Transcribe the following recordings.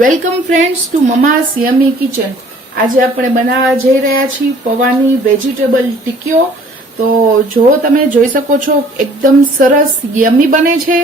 Welcome friends to mama's yummy kitchen. આજે આપણે બનાવવા જઈ રહ્યા છીએ પૌવાની વેજીટેબલ ટીકીઓ તો જો તમે જોઈ શકો છો, એકદમ સરસ યમી બને છે.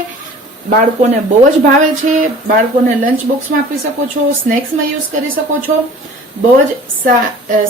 બાળકોને બહુ જ ભાવે છે. બાળકોને લંચ બોક્સમાં આપી શકો છો સ્નેક્સમાં યુઝ કરી શકો છો. બહુ જ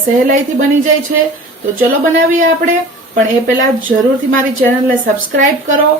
સહેલાઈથી બની જાય છે. તો ચલો બનાવીએ આપણે. પણ એ પહેલા જરૂરથી મારી ચેનલને સબસ્ક્રાઇબ કરો.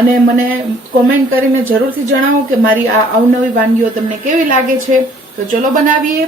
અને મને કોમેન્ટ કરીને જરૂરથી જણાવો કે મારી આ અવનવી વાનગીઓ તમને કેવી લાગે છે. તો ચલો બનાવીએ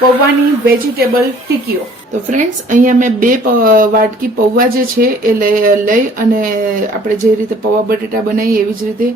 પૌવાની વેજીટેબલ ટીકીઓ. તો ફ્રેન્ડ્સ અહીંયા મેં બે વાટકી પૌવા જે છે એ લઈ અને આપણે જે રીતે પૌવા બટેટા બનાવીએ એવી જ રીતે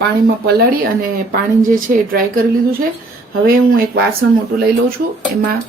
પાણીમાં પલાળી અને પાણી જે છે એ ડ્રાય કરી લીધું છે. હવે હું એક વાસણ મોટું લઈ લઉં છું. એમાં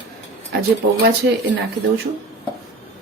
આ જે પૌવા છે એ નાખી દઉં છું.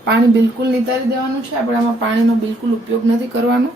પાણી બિલકુલ નિતારી દેવાનું છે. આપણે આમાં પાણીનો બિલકુલ ઉપયોગ નથી કરવાનો.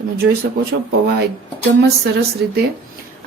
તમે જોઈ શકો છો, પૌવા એકદમ જ સરસ રીતે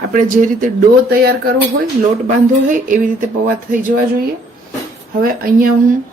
આપણે જે રીતે ડો તૈયાર કરવો હોય, લોટ બાંધવો હોય, એવી રીતે પૌવા થઈ જવા જોઈએ. હવે અહીંયા હું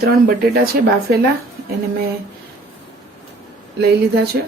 ત્રણ બટેટા છે, બાફેલા, એને મેં લઈ લીધા છે.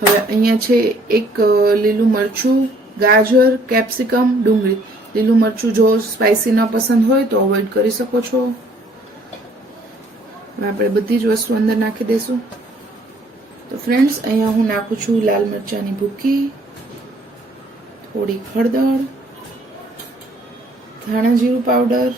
હવે અહીંયા છે એક લીલું મરચું, ગાજર, કેપ્સિકમ, ડુંગળી. લીલું મરચું જો સ્પાઇસી ન પસંદ હોય તો અવોઇડ કરી શકો છો. આપણે બધી જ વસ્તુ અંદર નાખી દઈશું. ફ્રેન્ડ્સ અહીંયા હું નાખું છું લાલ મરચાંની ભૂકી થોડી હળદર, ધાણા જીરું પાવડર.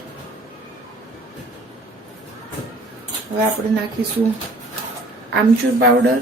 હવે આપણે નાખીશું આમચૂર પાવડર.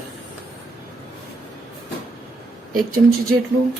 એક ચમચી જેટલું.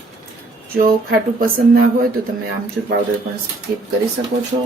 જો ખાટું પસંદ ના હોય તો તમે આમચૂર પાવડર પણ સ્કીપ કરી શકો છો.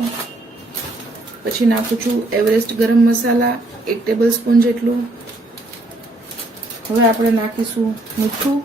પછી નાખું છું એવરેસ્ટ ગરમ મસાલા, એક ટેબલ સ્પૂન જેટલું. હવે આપણે નાખીશું મીઠું.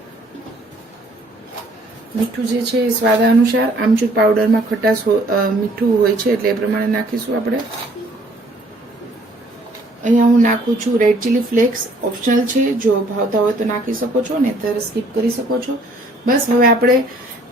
મીઠું જે છે એ સ્વાદ અનુસાર આમચૂર પાવડરમાં ખટાશ મીઠું હોય છે એટલે એ પ્રમાણે નાખીશું આપણે. અહીંયા હું નાખું છું રેડ ચીલી ફ્લેક્સ ઓપ્શનલ છે. જો ભાવતા હોય તો નાખી શકો છો ને ત્યારે સ્કીપ કરી શકો છો. બસ હવે આપણે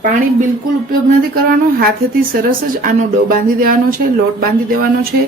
પાણી બિલકુલ ઉપયોગ નથી કરવાનો. હાથેથી સરસ જ આનો ડો બાંધી દેવાનો છે, લોટ બાંધી દેવાનો છે.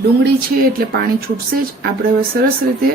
ડુંગળી છે એટલે પાણી છૂટશે જ. આપણે હવે સરસ રીતે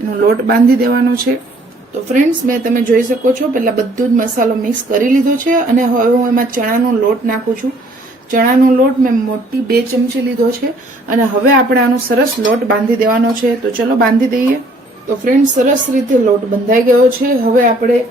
એનો લોટ બાંધી દેવાનો છે. તો ફ્રેન્ડ્સ મેં તમે જોઈ શકો છો પહેલાં બધું જ મસાલો મિક્સ કરી લીધો છે અને હવે હું એમાં ચણાનો લોટ નાખું છું. ચણાનો લોટ મેં મોટી બે ચમચી લીધો છે અને હવે આપણે આનો સરસ લોટ બાંધી દેવાનો છે. તો ચલો બાંધી દઈએ. તો ફ્રેન્ડ સરસ રીતે લોટ બંધાઈ ગયો છે. હવે આપણે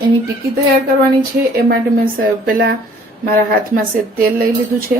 એની ટીકી તૈયાર કરવાની છે. એ માટે મેં પહેલા મારા હાથમાં સે તેલ લઈ લીધું છે.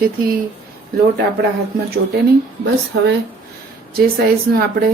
જેથી લોટ આપણા હાથમાં ચોટે નહીં. બસ હવે જે સાઈઝનું આપણે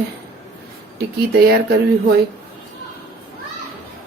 ટીકી તૈયાર કરવી હોય,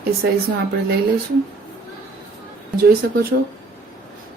એ સાઈઝનું આપણે લઈ લઈશું. જોઈ શકો છો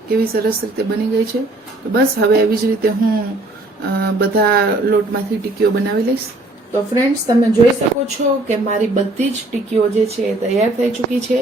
કેવી સરસ રીતે બની ગઈ છે. તો બસ હવે એવી જ રીતે હું બધા લોટમાંથી ટીકીઓ બનાવી લઈશ. તો ફ્રેન્ડ્સ તમે જોઈ શકો છો કે મારી બધી જ ટીકીઓ જે છે એ તૈયાર થઈ ચૂકી છે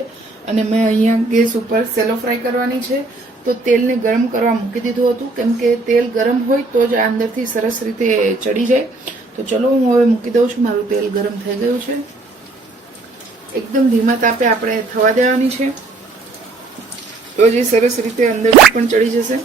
અને મેં અહીંયા ગેસ ઉપર સેલો ફ્રાય કરવાની છે. તો તેલને ગરમ કરવા મૂકી દીધું હતું. કેમ કે તેલ ગરમ હોય તો જ આ અંદરથી સરસ રીતે ચડી જાય. તો ચલો, હું હવે મૂકી દઉં છું. મારું તેલ ગરમ થઈ ગયું છે. એકદમ ધીમા તાપે આપણે થવા દેવાની છે. તો જે સરસ રીતે અંદરથી પણ ચડી જશે.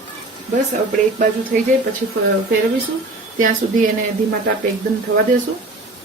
બસ, આપણે એક બાજુ થઈ જાય, પછી ફેરવીશું. ત્યાં સુધી એને ધીમા તાપે એકદમ થવા દેશું.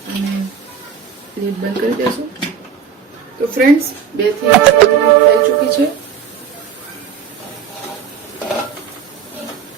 અને લીડ બંધ કરી દેશું. તો ફ્રેન્ડ્સ બેથી થઈ ચૂકી છે.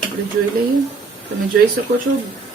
આપણે જોઈ લઈએ. તમે જોઈ શકો છો,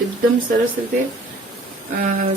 એકદમ સરસ રીતે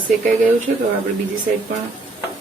શેકાઈ ગયું છે. તો આપણે બીજી સાઈડ પણ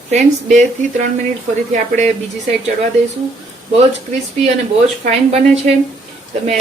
ફ્રેન્ડ્સ બેથી ત્રણ મિનિટ ફરીથી આપણે બીજી સાઈડ ચડવા દઈશું. બહુ જ ક્રિસ્પી અને બહુ જ ફાઇન બને છે. તમે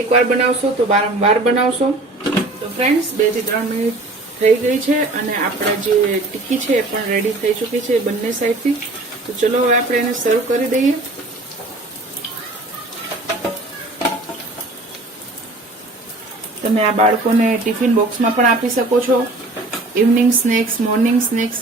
એકવાર બનાવશો તો વારંવાર બનાવશો. તો ફ્રેન્ડ્સ બેથી ત્રણ મિનિટ થઈ ગઈ છે અને આપણા જે ટીકી છે એ પણ રેડી થઈ ચૂકી છે બંને સાઈડથી. તો ચલો હવે આપણે એને સર્વ કરી દઈએ. તમે આ બાળકોને ટિફિન બોક્સમાં પણ આપી શકો છો. ઇવનિંગ સ્નેક્સ મોર્નિંગ સ્નેક્સ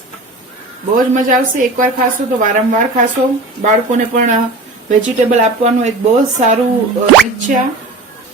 બહુ જ મજા આવશે. એકવાર ખાશો તો વારંવાર ખાશો. બાળકોને પણ વેજીટેબલ આપવાનું એક બહુ જ સારું રીત છે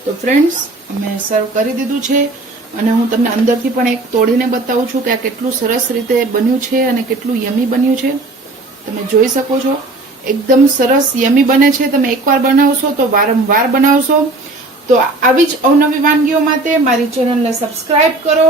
તો ફ્રેન્ડ્સ અમે સર્વ કરી દીધું છે. અને હું તમને અંદરથી પણ એક તોડીને બતાવું છું કે આ કેટલું સરસ રીતે બન્યું છે અને કેટલું યમી બન્યું છે. તમે જોઈ શકો છો. એકદમ સરસ યમી બને છે. તમે એકવાર બનાવશો તો વારંવાર બનાવશો. તો આવી જ અવનવી વાનગીઓ માટે મારી ચેનલને સબસ્ક્રાઇબ કરો.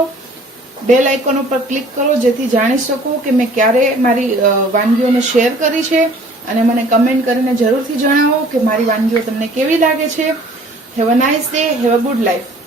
બેલ આઇકોન ઉપર ક્લિક કરો જેથી જાણી શકો કે મેં ક્યારે મારી વાનગીઓને શેર કરી છે. અને મને કમેન્ટ કરીને જરૂરથી જણાવો કે મારી વાનગીઓ તમને કેવી લાગે છે. Have a nice day have a good life